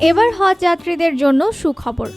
এবার হজ যাত্রীদের জন্য সুখবর।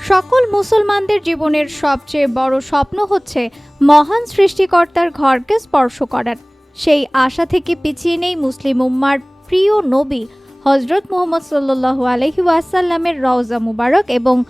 সকল মুসলমানদের জীবনের সবচেয়ে বড় স্বপ্ন হচ্ছে মহান সৃষ্টিকর্তার ঘরকে স্পর্শ করার। সেই আশা থেকে পিছিয়ে নেই মুসলিম উম্মার প্রিয় নবী হজরত মোহাম্মদ সাল্লু আলহি ওয়াসাল্লামের রওজা মুবারক এবং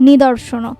নিদর্শনও।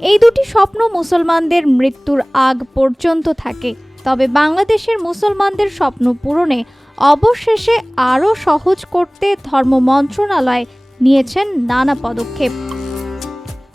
এই দুটি স্বপ্ন মুসলমানদের মৃত্যুর আগ পর্যন্ত থাকে। তবে বাংলাদেশের মুসলমানদের স্বপ্ন পূরণে অবশেষে আরও সহজ করতে ধর্ম মন্ত্রণালয় নিয়েছেন নানা পদক্ষেপ।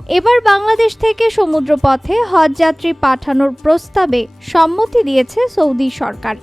এবার বাংলাদেশ থেকে সমুদ্রপথে হজযাত্রী পাঠানোর প্রস্তাবে সম্মতি দিয়েছে সৌদি সরকার।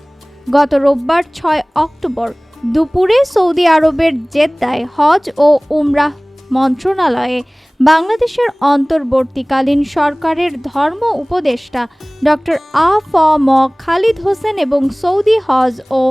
গত রোববার ছয় অক্টোবর দুপুরে সৌদি আরবের জেদ্দায় হজ ও উমরাহ মন্ত্রণালয়ে বাংলাদেশের অন্তর্বর্তীকালীন সরকারের ধর্ম উপদেষ্টা ডক্টর আ ফ ম খালিদ হোসেন এবং সৌদি হজ ও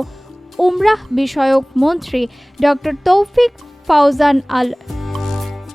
উমরাহ বিষয়ক মন্ত্রী ডক্টর তৌফিক ফাউজান আল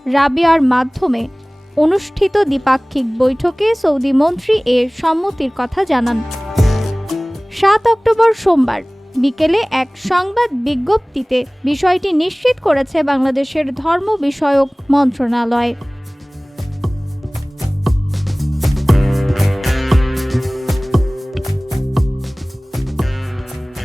রাবিয়ার মাধ্যমে অনুষ্ঠিত দ্বিপাক্ষিক বৈঠকে সৌদি মন্ত্রী এর সম্মতির কথা জানান। সাত অক্টোবর সোমবার বিকেলে এক সংবাদ বিজ্ঞপ্তিতে বিষয়টি নিশ্চিত করেছে বাংলাদেশের ধর্ম বিষয়ক মন্ত্রণালয়।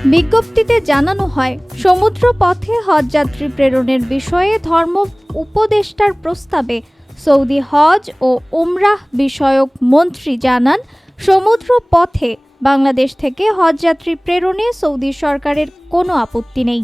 বিজ্ঞপ্তিতে জানানো হয় সমুদ্র পথে হজযাত্রী প্রেরণের বিষয়ে ধর্ম উপদেষ্টার প্রস্তাবে সৌদি হজ ও উমরাহ বিষয়ক মন্ত্রী জানান সমুদ্র পথে বাংলাদেশ থেকে হজযাত্রী প্রেরণে সৌদি সরকারের কোনো আপত্তি নেই।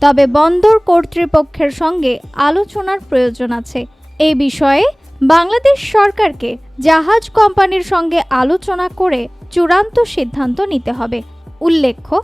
তবে বন্দর কর্তৃপক্ষের সঙ্গে আলোচনার প্রয়োজন আছে। এই বিষয়ে বাংলাদেশ সরকারকে জাহাজ কোম্পানির সঙ্গে আলোচনা করে চূড়ান্ত সিদ্ধান্ত নিতে হবে। উল্লেখ্য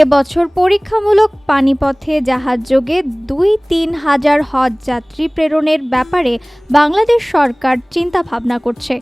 এবছর পরীক্ষামূলক পানিপথে জাহাজযোগে দুই তিন হাজার হজ যাত্রী প্রেরণের ব্যাপারে বাংলাদেশ সরকার চিন্তা ভাবনা করছে।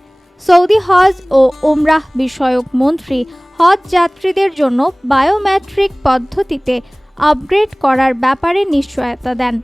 সৌদি হজ ও উমরাহ বিষয়ক মন্ত্রী হজ যাত্রীদের জন্য বায়োমেট্রিক পদ্ধতিতে আপগ্রেড করার ব্যাপারে নিশ্চয়তা দেন।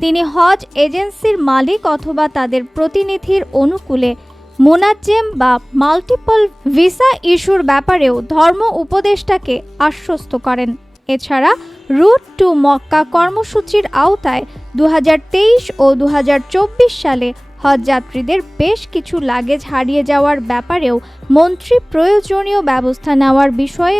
তিনি হজ এজেন্সির মালিক অথবা তাদের প্রতিনিধির অনুকূলে মোনাজ্জেম বা মাল্টিপল ভিসা ইস্যুর ব্যাপারেও ধর্ম উপদেষ্টাকে আশ্বস্ত করেন। এছাড়া রুট টু মক্কা কর্মসূচির আওতায় দু হাজার তেইশ ও দু হাজার চব্বিশ সালে হজযাত্রীদের বেশ কিছু লাগেজ হারিয়ে যাওয়ার ব্যাপারেও মন্ত্রী প্রয়োজনীয় ব্যবস্থা নেওয়ার বিষয়ে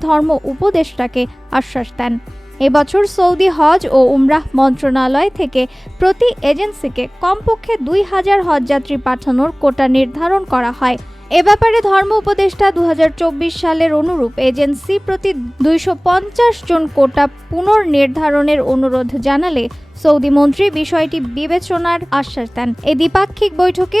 ধর্ম উপদেষ্টাকে আশ্বাস দেন। এবছর সৌদি হজ ও উমরাহ মন্ত্রণালয় থেকে প্রতি এজেন্সিকে কমপক্ষে দুই হাজার হজযাত্রী পাঠানোর কোটা নির্ধারণ করা হয়। এ ব্যাপারে ধর্ম উপদেষ্টা দু হাজার চব্বিশ সালের অনুরূপ এজেন্সি প্রতি দুইশো পঞ্চাশ জন কোটা পুনর্নির্ধারণের অনুরোধ জানালে সৌদি মন্ত্রী বিষয়টি বিবেচনার আশ্বাস দেন। এই দ্বিপাক্ষিক বৈঠকে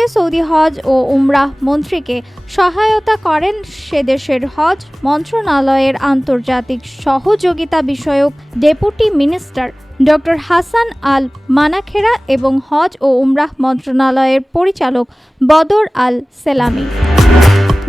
সৌদি হজ ও উমরাহ মন্ত্রীকে সহায়তা করেন সে দেশের হজ মন্ত্রণালয়ের আন্তর্জাতিক সহযোগিতা বিষয়ক deputy minister doctor Hasan al Manakhera এবং হজ ও উমরাহ মন্ত্রণালয়ের পরিচালক Badr al Selami.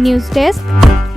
News desk,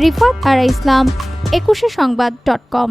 Rifat Ara Islam, Ekushey Sangbad dot কম।